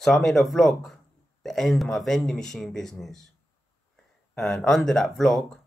So I made a vlog, the end of my vending machine business. And under that vlog,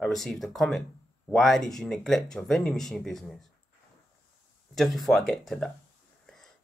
I received a comment. Why did you neglect your vending machine business? Just before I get to that,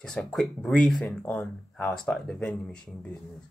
just a quick briefing on how I started the vending machine business.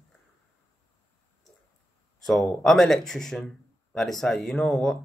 So I'm an electrician. I decided, you know what?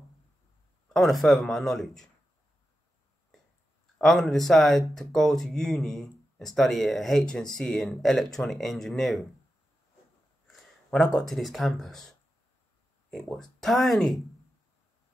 I want to further my knowledge. I'm going to decide to go to uni and study at HNC in electronic engineering. When I got to this campus, it was tiny.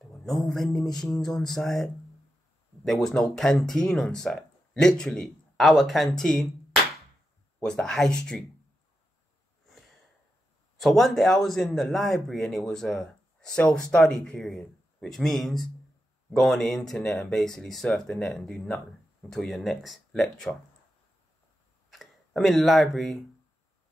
There were no vending machines on site. There was no canteen on site. Literally, our canteen was the high street. So one day I was in the library and it was a self-study period, which means go on the internet and basically surf the net and do nothing until your next lecture. I'm in the library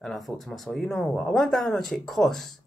and I thought to myself, you know, I wonder how much it costs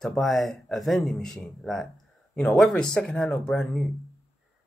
to buy a vending machine. Like, you know, whether it's secondhand or brand new.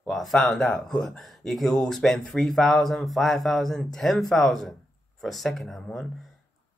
Well, I found out you can all spend 3,000, 5,000, 10,000 for a secondhand one.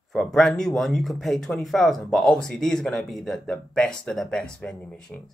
For a brand new one, you can pay 20,000. But obviously, these are going to be the, the best of the best vending machines.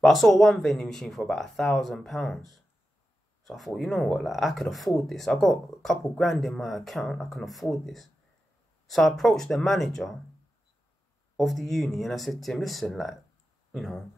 But I saw one vending machine for about a thousand pounds. So I thought, you know what, like I could afford this. I got a couple grand in my account, I can afford this. So I approached the manager of the uni and I said to him, listen, like, you know,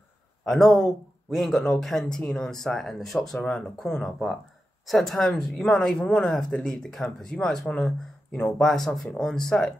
I know we ain't got no canteen on site and the shops around the corner, but sometimes you might not even want to have to leave the campus. You might just want to, you know, buy something on site.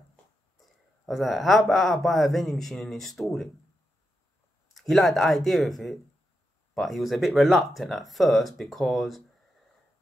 I was like, how about I buy a vending machine and install it? He liked the idea of it, but he was a bit reluctant at first because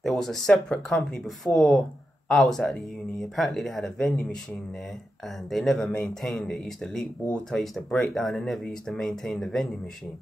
there was a separate company before I was at the uni. Apparently, they had a vending machine there and they never maintained it. it used to leak water, used to break down, and never used to maintain the vending machine.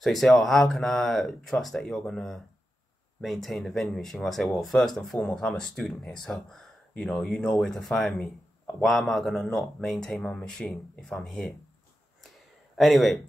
So you say, Oh, how can I trust that you're going to maintain the vending machine? Well, I say, Well, first and foremost, I'm a student here, so you know, you know where to find me. Why am I going to not maintain my machine if I'm here? Anyway,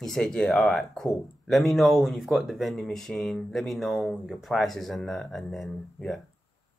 he said, Yeah, all right, cool. Let me know when you've got the vending machine. Let me know your prices and that. And then, yeah,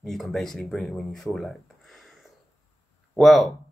you can basically bring it when you feel like. Well,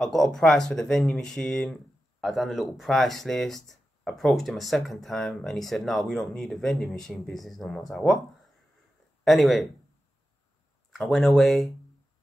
I got a price for the vending machine. I done a little price list. Approached him a second time and he said, No, we don't need a vending machine business no more. I was like, What? Anyway, I went away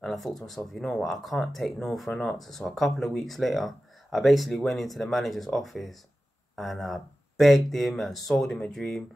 and I thought to myself, you know what, I can't take no for an answer. So a couple of weeks later, I basically went into the manager's office and I begged him and sold him a dream.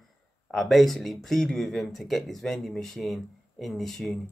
I basically pleaded with him to get this vending machine in this uni.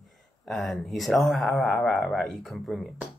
And he said, all right, all right, all right, all right, you can bring it.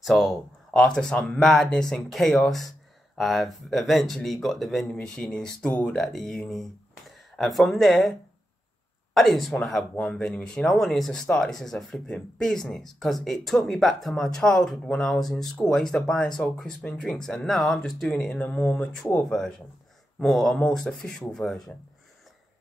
So after some madness and chaos, I've eventually got the vending machine installed at the uni. And from there, I didn't just want to have one vending machine. I wanted to start this as a flipping business because it took me back to my childhood when I was in school. I used to buy and sell Crispin drinks, and now I'm just doing it in a more mature version, more a most official version.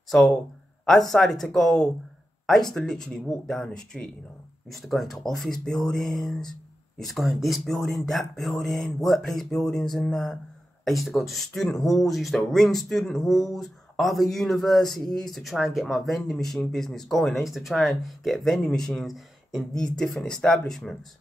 So I decided to go. I used to literally walk down the street, you know, used to go into office buildings, used to go in this building, that building, workplace buildings, and that. I used to go to student halls, used to ring student halls other universities to try and get my vending machine business going. I used to try and get vending machines in these different establishments.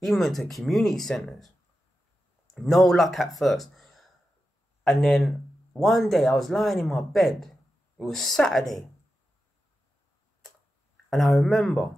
Even went to community centers. No luck at first. And then one day I was lying in my bed. It was Saturday. And I remember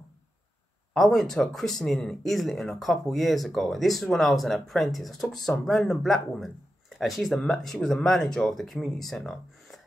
I went to a christening in Islington a couple years ago. And this is when I was an apprentice. I talking to some random black woman. And she's the she was the manager of the community center.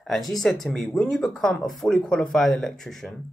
And she said to me, when you become a fully qualified electrician,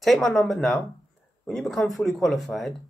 take my number now. When you become fully qualified,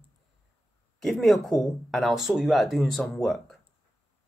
give me a call and I'll sort you out doing some work.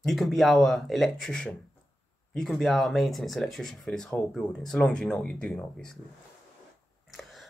You can be our electrician. You can be our maintenance electrician for this whole building, so long as you know what you're doing, obviously.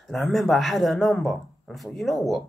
And I remember I had her number. And I thought, you know what?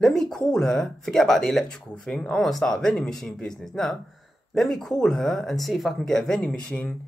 Let me call her. Forget about the electrical thing. I want to start a vending machine business. Now, let me call her and see if I can get a vending machine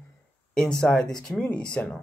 inside this community center.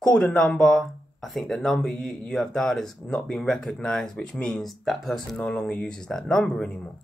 Call the number. I think the number you, you have dialed is not being recognized, which means that person no longer uses that number anymore.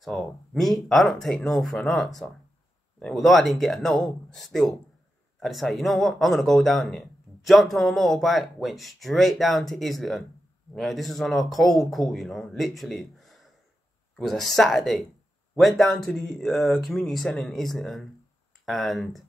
So, me, I don't take no for an answer. Although I didn't get a no, still, I decided, you know what? I'm going to go down there. jumped on a motorbike, went straight down to Islington. Yeah, this was on a cold call, you know, literally. It was a Saturday. Went down to the uh, community centre in Islington and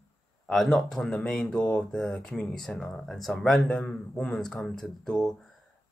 I knocked on the main door of the community centre and some random woman's come to the door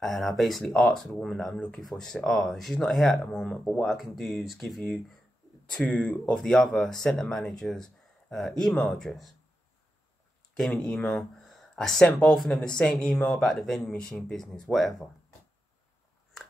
and I basically asked the woman that I'm looking for. She said, Oh, she's not here at the moment, but what I can do is give you two of the other centre managers' uh, email address. Gave me an email. I sent both of them the same email about the vending machine business, whatever.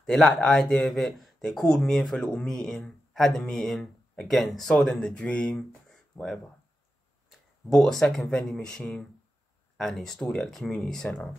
They liked the idea of it. They called me in for a little meeting, had the meeting, again, sold them the dream, whatever. Bought a second vending machine and installed it at the community centre.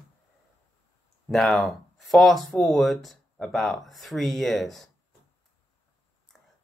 Now, fast forward about three years.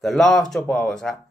The last job I was at,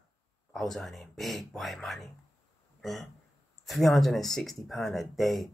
I was earning big boy money. Yeah. £360 a day.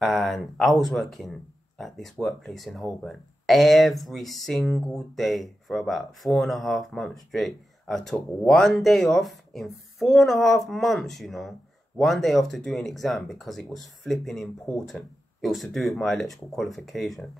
And I was working at this workplace in Holborn every single day for about four and a half months straight. I took one day off in four and a half months, you know, one day off to do an exam because it was flipping important. It was to do with my electrical qualification.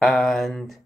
And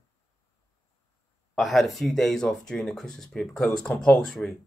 I had a few days off during the Christmas period because it was compulsory.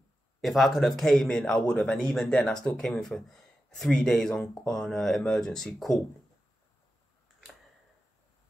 If I could have came in, I would have. And even then, I still came in for three days on on uh, emergency call.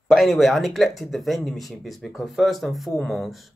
But anyway, I neglected the vending machine business because first and foremost,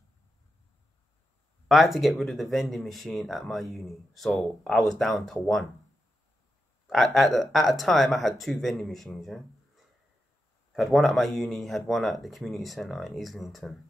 I had to get rid of the vending machine at my uni. So I was down to one. At, at, at a time, I had two vending machines. Yeah? Had one at my uni, had one at the community centre in Islington.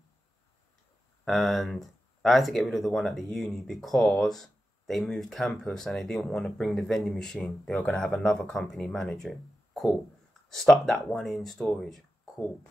And I had to get rid of the one at the uni because they moved campus and they didn't want to bring the vending machine. They were going to have another company manage it. Cool. Stuck that one in storage. Cool.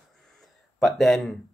But then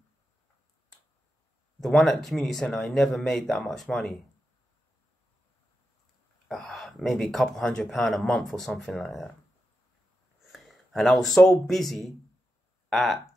the one at community centre, I never made that much money. Uh, maybe a couple hundred pound a month or something like that. And I was so busy at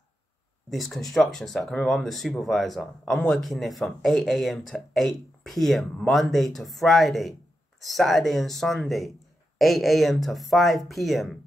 this construction site. Remember I'm the supervisor. I'm working there from 8 a.m. to 8 p.m. Monday to Friday, Saturday and Sunday, 8 a.m. to 5 p.m.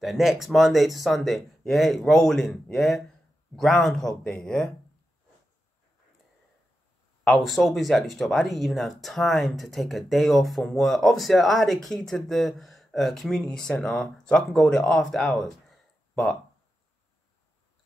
The next Monday to Sunday, yeah, rolling, yeah, Groundhog Day, yeah. I was so busy at this job, I didn't even have time to take a day off from work. Obviously, I had a key to the uh, community center, so I can go there after hours. But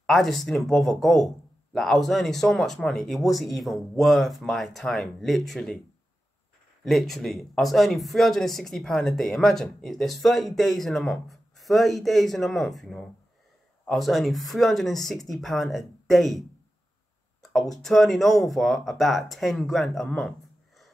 I just didn't bother go. Like I was earning so much money, it wasn't even worth my time. Literally, literally, I was earning three hundred and sixty pound a day. Imagine, there's thirty days in a month. Thirty days in a month, you know. I was earning three hundred and sixty pound a day I was turning over about 10 grand a month.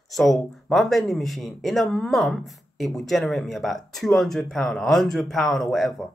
So my vending machine, in a month, it would generate me about 200 pound, 100 pound or whatever.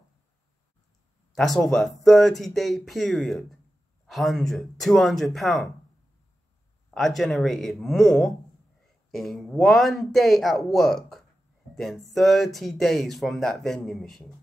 That's over a 30 day period. 100, 200 pound. I generated more in one day at work than 30 days from that vending machine.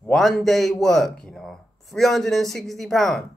One day work, you know, 360 pound.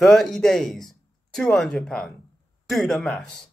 30 days, 200 pound. Do the maths.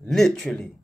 Literally.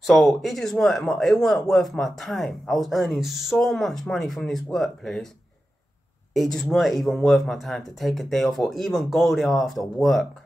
So it just weren't my, it weren't worth my time. I was earning so much money from this workplace. It just weren't even worth my time to take a day off or even go there after work.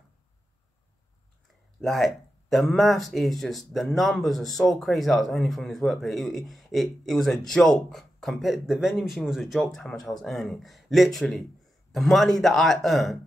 Like the maths is just the numbers are so crazy. I was earning from this workplace. It, it, it, it was a joke. Compared the vending machine was a joke to how much I was earning. Literally the money that I earned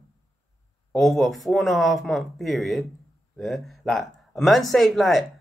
over a four and a half month period, yeah, like a man saved like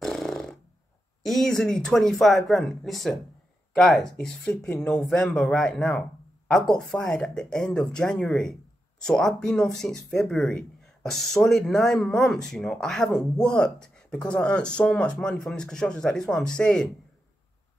easily 25 grand. Listen, guys, it's flipping November right now. I got fired at the end of January. So I've been off since February. A solid nine months, you know. I haven't worked because I earned so much money from this construction site. This is what I'm saying.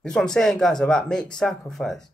This is what I'm saying, guys, about make sacrifice.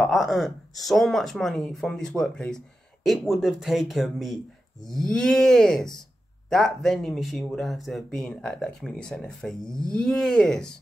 But I earned so much money from this workplace, it would have taken me years. That vending machine would have to have been at that community center for years.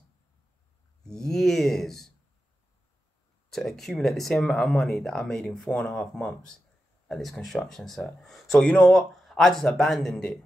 Years. To accumulate the same amount of money that I made in four and a half months at this construction site. So you know what? I just abandoned it.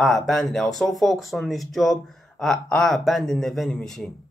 I abandoned it. I was so focused on this job, I, I abandoned the vending machine.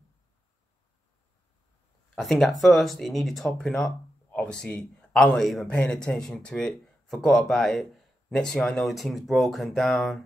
I think at first it needed topping up. Obviously, I wasn't even paying attention to it, forgot about it. Next thing I know, the thing's broken down.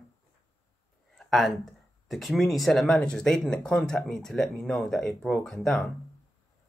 And the community center managers, they didn't contact me to let me know that it broken down.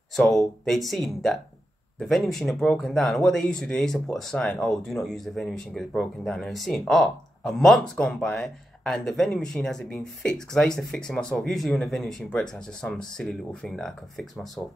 So they'd seen that the vending machine had broken down. And what they used to do, they used to put a sign, oh, do not use the vending machine because it's broken down. And they've seen, oh, a month's gone by and the vending machine hasn't been fixed. Because I used to fix it myself. Usually when the vending machine breaks, it's just some silly little thing that I can fix myself.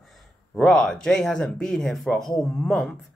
Rah, Jay hasn't been here for a whole month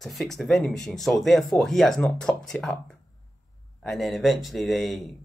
to fix the vending machine. So therefore, he has not topped it up. And then eventually they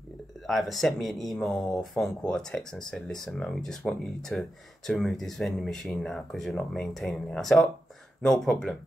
either sent me an email or phone call or text and said, listen, man, we just want you to, to remove this vending machine now because you're not maintaining it. I said, oh, no problem.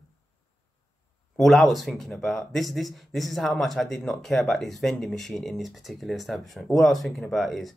All I was thinking about this this this is how much I did not care about this vending machine in this particular establishment. All I was thinking about is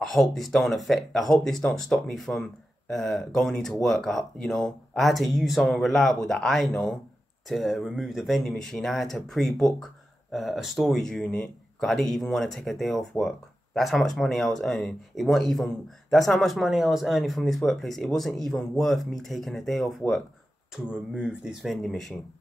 I hope this don't affect I hope this don't stop me from uh, going into work. I, you know, I had to use someone reliable that I know to remove the vending machine. I had to pre-book uh, a storage unit because I didn't even want to take a day off work. That's how much money I was earning. It wasn't even. That's how much money I was earning from this workplace. It wasn't even worth me taking a day off work to remove this vending machine.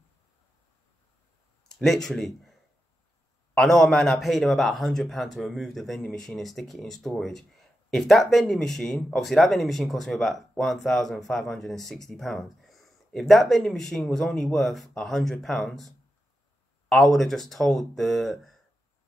Literally, I know a man, I paid him about £100 to remove the vending machine and stick it in storage. If that vending machine, obviously that vending machine cost me about £1,560. If that vending machine was only worth £100, I would have just told the,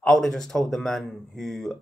I would have just told the man who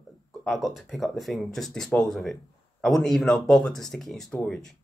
I got to pick up the thing, just dispose of it. I wouldn't even have bothered to stick it in storage.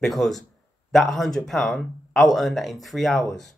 Because that £100, I'll earn that in three hours.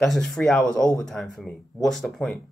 That's just three hours overtime for me. What's the point?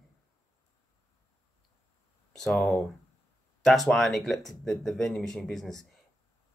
So that's why I neglected the, the vending machine business.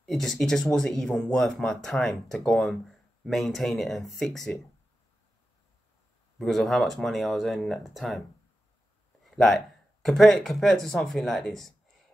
It just it just wasn't even worth my time to go and maintain it and fix it. Because of how much money I was earning at the time. Like compare compared to something like this.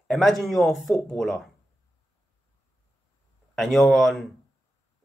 Imagine you're a footballer and you're on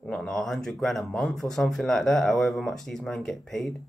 I don't know, 100 grand a month or something like that, however much these men get paid.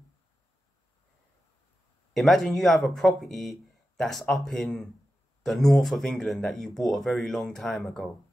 Imagine you have a property that's up in the north of England that you bought a very long time ago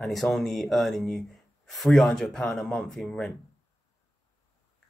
and it's only earning you £300 a month in rent.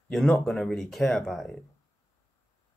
You're not going to really care about it.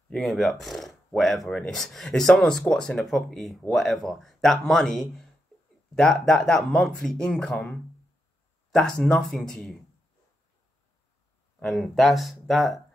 You're to be like, whatever. And if, if someone squats in the property, whatever, that money, that, that, that monthly income that's nothing to you. And that's that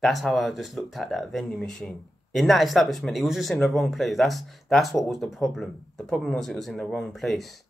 that's how I just looked at that vending machine. In that establishment, it was just in the wrong place. That's that's what was the problem. The problem was it was in the wrong place.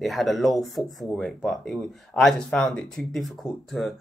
They had a low footfall rate, but it was, I just found it too difficult to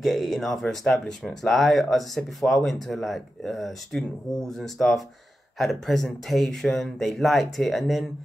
get it in other establishments. Like I, as I said before, I went to like uh, student halls and stuff, had a presentation, they liked it, and then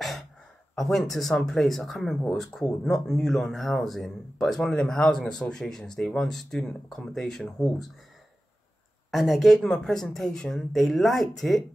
I went to some place, I can't remember what it was called, not Newlon Housing, but it's one of them housing associations. They run student accommodation halls. And I gave them a presentation. They liked it.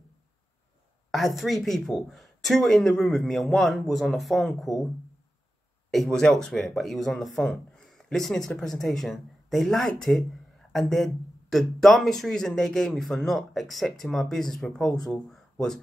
I had three people. Two were in the room with me, and one was on a phone call. He was elsewhere, but he was on the phone. Listening to the presentation, they liked it, and the dumbest reason they gave me for not accepting my business proposal was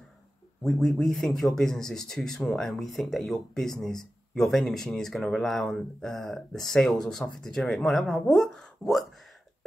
we, we, we think your business is too small and we think that your business, your vending machine is going to rely on uh, the sales or something to generate money. I'm like, what? What?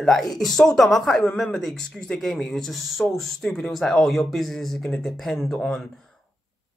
Like, it's so dumb. I can't even remember the excuse they gave me. It was just so stupid. It was like, oh, your business is going to depend on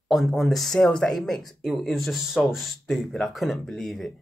on on the sales that it makes. It, it was just so stupid. I couldn't believe it.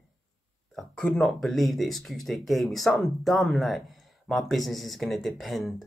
I could not believe the excuse they gave me. Something dumb like my business is going to depend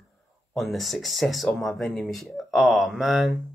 on the success of my vending machine. Oh, man.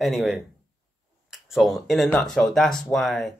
Anyway, so in a nutshell, that's why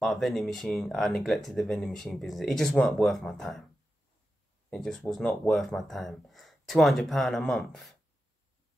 my vending machine, I neglected the vending machine business. It just weren't worth my time. It just was not worth my time. £200 a month.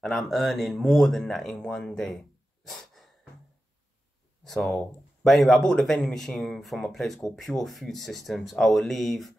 And I'm earning more than that in one day. so, but anyway, I bought the vending machine from a place called Pure Food Systems. I will leave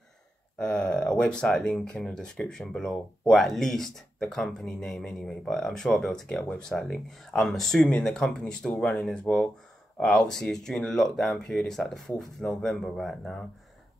uh, a website link in the description below, or at least the company name anyway. But I'm sure I'll be able to get a website link. I'm assuming the company's still running as well. Uh, obviously, it's during the lockdown period. It's like the 4th of November right now.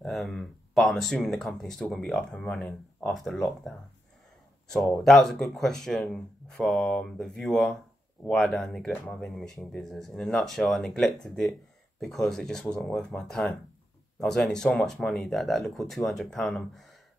Um, but I'm assuming the company's still going to be up and running after lockdown. So that was a good question from the viewer. Why did I neglect my vending machine business? In a nutshell, I neglected it because it just wasn't worth my time. I was earning so much money that that little two hundred pound, um,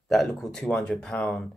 that little two hundred pound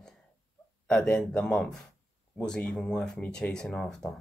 at the end of the month was it even worth me chasing after.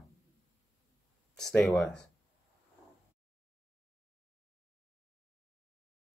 Stay wise.